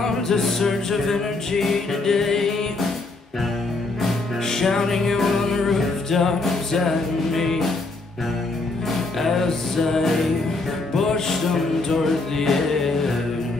felt a surge of energy today. Shouting out on the rooftops at me. As I pushed them toward the edge.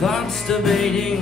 Thoughts debating,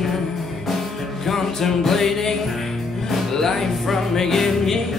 contemplating Life from beginning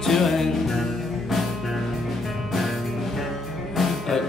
to end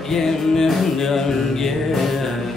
again and again.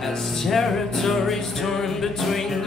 As territories torn between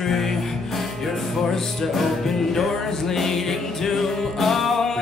country, you're forced to open doors leading to all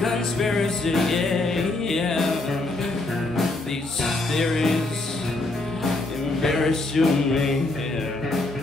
conspiracy. Yeah, yeah. These theories embarrass you me. Yeah.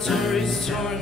Territory's torn.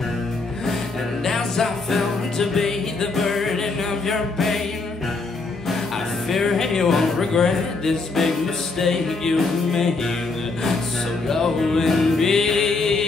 And as I felt to be the burden of your pain, I fear you won't regret this big mistake you've made. So go and be.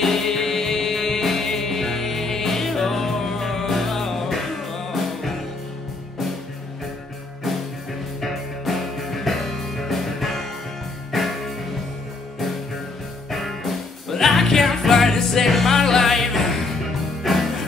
I can't fly to save my life.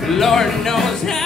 Lord knows how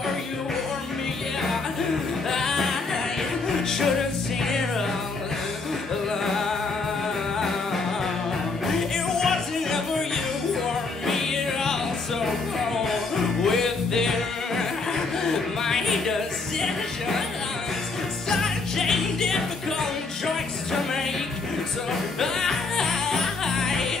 so I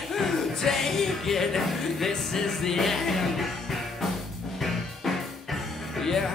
take it. This is the end. Yeah,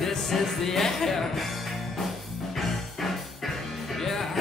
this is the end. Yeah,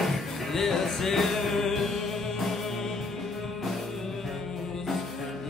this is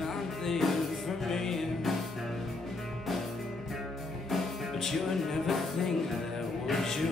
not the end for me. But you would never think that, would you?